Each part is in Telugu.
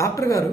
డాక్టర్ గారు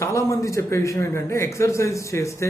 చాలామంది చెప్పే విషయం ఏంటంటే ఎక్సర్సైజ్ చేస్తే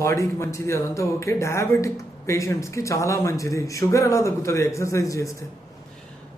బాడీకి మంచిది అదంతా ఓకే. డయాబెటిక్ పేషెంట్స్కి చాలా మంచిది. షుగర్ ఎలా తగ్గుతుంది ఎక్సర్సైజ్ చేస్తే?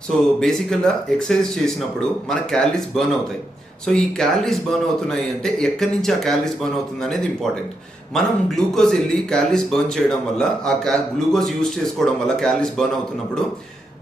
సో బేసికల్గా ఎక్సర్సైజ్ చేసినప్పుడు మన క్యాలరీస్ బర్న్ అవుతాయి. సో ఈ క్యాలరీస్ బర్న్ అవుతున్నాయి అంటే ఎక్కడి నుంచి ఆ క్యాలరీస్ బర్న్ అవుతుంది అనేది ఇంపార్టెంట్. మనం గ్లూకోజ్ వెళ్ళి క్యాలరీస్ బర్న్ చేయడం వల్ల ఆ గ్లూకోజ్ యూస్ చేసుకోవడం వల్ల క్యాలరీస్ బర్న్ అవుతున్నప్పుడు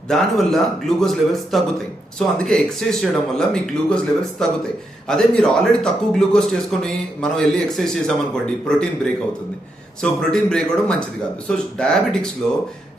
దానివల్ల గ్లూకోజ్ లెవెల్స్ తగ్గుతాయి. సో అందుకే ఎక్సర్సైజ్ చేయడం వల్ల మీ గ్లూకోజ్ లెవెల్స్ తగ్గుతాయి. అదే మీరు ఆల్రెడీ తక్కువ గ్లూకోజ్ చేసుకొని మనం వెళ్ళి ఎక్సర్సైజ్ చేసామనుకోండి ప్రోటీన్ బ్రేక్ అవుతుంది. సో ప్రోటీన్ బ్రేక్ అవ్వడం మంచిది కాదు. సో డయాబెటిక్స్లో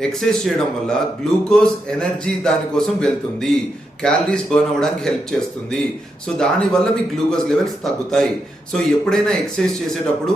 ఎక్సర్సైజ్ చేయడం వల్ల గ్లూకోజ్ ఎనర్జీ దానికోసం వెళ్తుంది. క్యాలరీస్ బర్న్ అవ్వడానికి హెల్ప్ చేస్తుంది. సో దానివల్ల మీ గ్లూకోజ్ లెవెల్స్ తగ్గుతాయి. సో ఎప్పుడైనా ఎక్సర్సైజ్ చేసేటప్పుడు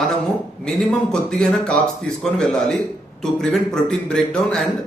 మనము మినిమం కొద్దిగైనా కాప్స్ తీసుకొని వెళ్ళాలి to prevent protein break down and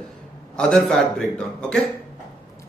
other fat break down okay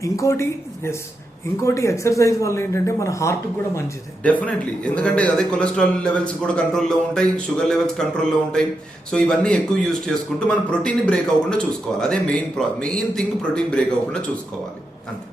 ఇంకోటి ఎస్ ఇంకోటి ఎక్సర్సైజ్ వల్ల ఏంటంటే మన హార్ట్ కూడా మంచిది. డెఫినెట్లీ ఎందుకంటే అదే కొలెస్ట్రాల్ లెవెల్స్ కూడా కంట్రోల్లో ఉంటాయి షుగర్ లెవెల్స్ కంట్రోల్లో ఉంటాయి. సో ఇవన్నీ ఎక్కువ యూజ్ చేసుకుంటూ మనం ప్రోటీన్ బ్రేక్ అవ్వకుండా చూసుకోవాలి. అదే main main thing protein break అవ్వకుండా చూసుకోవాలి. అంతే.